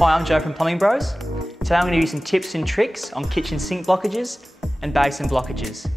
Hi, I'm Joe from Plumbing Bros. Today I'm going to use some tips and tricks on kitchen sink blockages and basin blockages.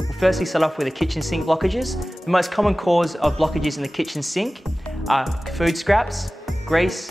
We'll firstly start off with the kitchen sink blockages. The most common cause of blockages in the kitchen sink are food scraps, grease,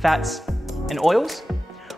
fats and oils.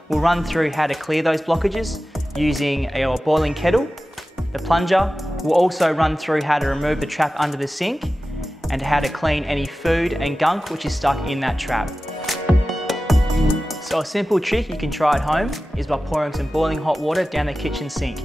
We'll run through how to clear those blockages using a boiling kettle, the plunger. We'll also run through how to remove the trap under the sink and how to clean any food and gunk which is stuck in that trap. So a simple trick you can try at home is by pouring some boiling hot water down the kitchen sink.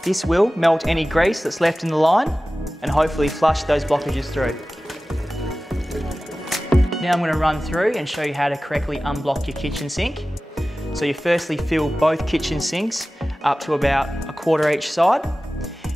This will melt any grease that's left in the line and hopefully flush those blockages through. Now I'm going to run through and show you how to correctly unblock your kitchen sink. So you firstly fill both kitchen sinks up to about a quarter each side.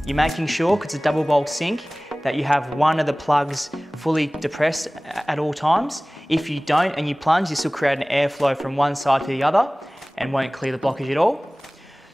You're making sure, because it's a double bowl sink, that you have one of the plugs fully depressed at all times. If you don't and you plunge, this will create an airflow from one side to the other and won't clear the blockage at all.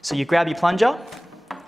So you grab your plunger,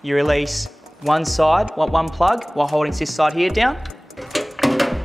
you release one side, one plug, while holding this side here down,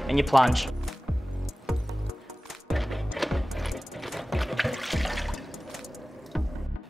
and you plunge.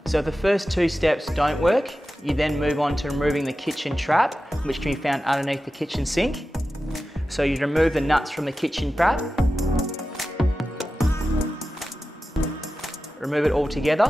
So if the first two steps don't work, you then move on to removing the kitchen trap, which can be found underneath the kitchen sink. So you remove the nuts from the kitchen trap, remove it all together.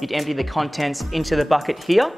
You'd empty the contents into the bucket here.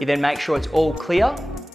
You then make sure it's all clear.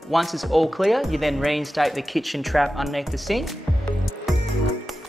Once it's all clear, you then reinstate the kitchen trap underneath the sink.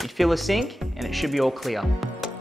You'd fill the sink and it should be all clear.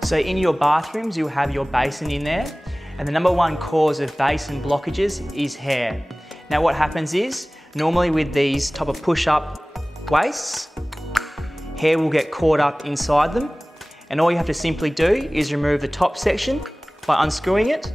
So in your bathrooms, you'll have your basin in there. And the number one cause of basin blockages is hair. Now what happens is, normally with these type of push-up wastes, hair will get caught up inside them. And all you have to simply do is remove the top section by unscrewing it,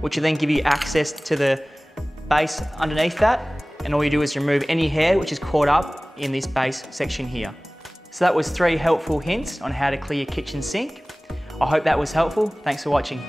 which will then give you access to the base underneath that. And all you do is remove any hair which is caught up in this base section here. So that was three helpful hints on how to clear your kitchen sink. I hope that was helpful. Thanks for watching.